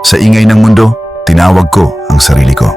Sa ingay ng mundo, tinawag ko ang sarili ko.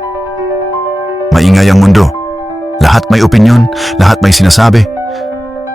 Maingay ang mundo. Lahat may opinyon, lahat may sinasabi.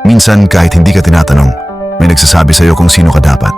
Minsan kahit hindi ka tinatanong, may nagsasabi sa'yo kung sino ka dapat.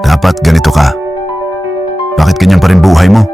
Dapat ganito ka. Bakit ganyan pa rin buhay mo?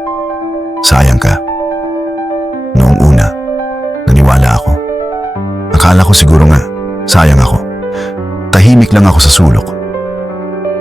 Sayang ka. Noong una, naniwala ako. Akala ko siguro nga, sayang ako. Tahimik lang ako sa sulok.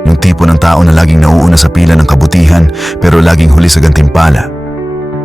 Yung tipo ng tao na laging nauuna sa pila ng kabutihan pero laging huli sa gantimpala.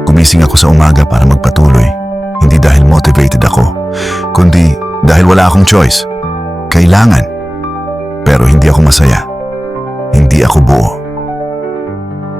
Gumising ako sa umaga para magpatuloy. Hindi dahil motivated ako, kundi dahil wala akong choice. Kailangan. Pero hindi ako masaya. Hindi ako buo.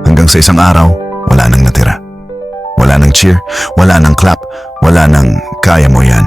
Hanggang sa isang araw, wala nang natira. Wala nang cheer, wala nang clap, wala nang kaya mo yan.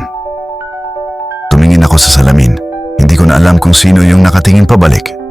Tumingin ako sa salamin. Hindi ko na alam kung sino yung nakatingin pabalik.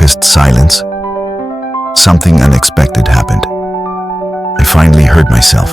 Deepest silence, something unexpected happened. I finally heard myself.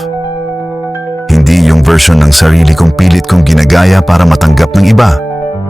Hindi yung version ng sarili kong pilit kong ginagaya para matanggap ng iba,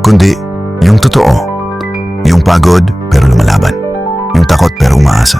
kundi yung totoo. Yung pagod pero lumalaban. Yung takot pero umaasa.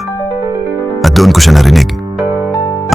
At doon ko siya narinig.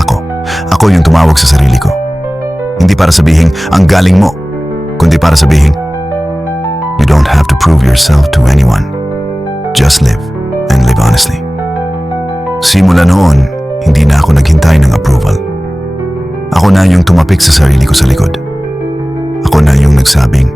Ako. Ako yung tumawag sa sarili ko. Hindi para sabihin, ang galing mo. Kundi para sabihin, you don't have to prove yourself to anyone. Just live and live honestly. Simula noon, hindi na ako naghintay ng approval. Ako na yung tumapik sa sarili ko sa likod. Ako na yung nagsabing,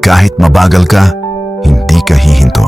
kahit mabagal ka, hindi ka hihinto.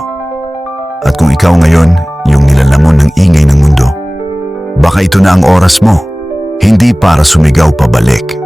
At kung ikaw ngayon yung nilalamon ng ingay ng mundo, baka ito na ang oras mo, hindi para sumigaw pabalik,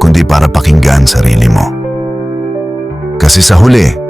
kundi para pakinggan sarili mo. Kasi sa huli,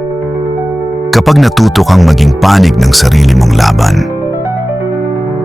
kapag natuto kang maging panig ng sarili mong laban,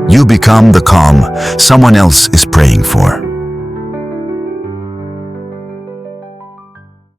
you become the calm someone else is praying for.